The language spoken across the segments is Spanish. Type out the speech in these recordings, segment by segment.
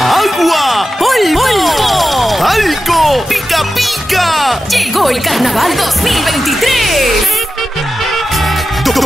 ¡Agua! ¡Polvo! ¡Talco! ¡Pica pica! Llegó el Carnaval 2023.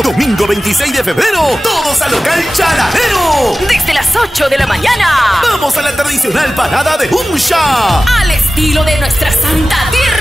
Domingo 26 de febrero, todos al local Chalanero. Desde las 8 de la mañana. Vamos a la tradicional parada de Umsha. Al estilo de nuestra santa tierra.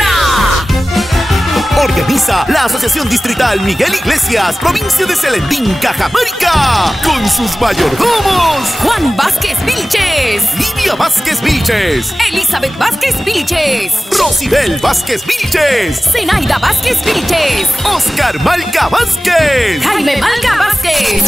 Organiza la Asociación Distrital Miguel Iglesias, provincia de Selendín, Cajamarca, con sus mayordomos. Juan Vázquez Vilches. Lidia Vázquez Vilches. Elizabeth Vázquez Vilches. Rosibel Vázquez Vilches. Zenaida Vázquez Vilches. Oscar Malca Vázquez. Jaime Malca Vázquez.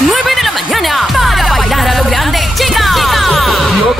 9 de la mañana para bailar a lo grande. Llega. No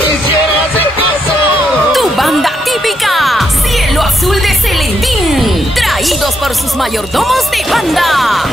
Traídos por sus mayordomos de banda.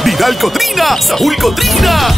Vidal Cotrina. Saúl Cotrina.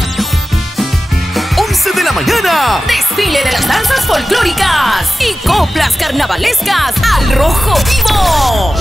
11 de la mañana. Desfile de las danzas folclóricas y coplas carnavalescas al rojo vivo.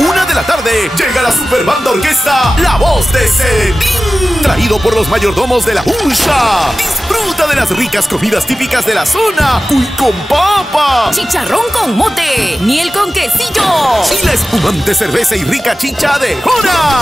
Una de la tarde llega la super banda orquesta La Voz de Selendín, traído por los mayordomos de la Unsha. Disfruta de las ricas comidas típicas de la zona, cuy con papa Chicharrón con mote, miel con quesillo. Espumante cerveza y rica chicha de Jora.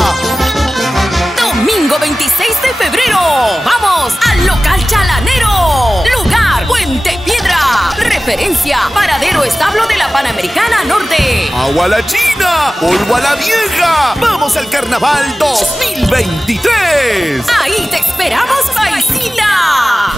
Domingo 26 de febrero. Vamos al local chalanero. Lugar Puente Piedra. Referencia Paradero Establo de la Panamericana Norte. Agua a la China, polvo a la vieja. Vamos al carnaval 2023. Ahí te esperamos, paisita.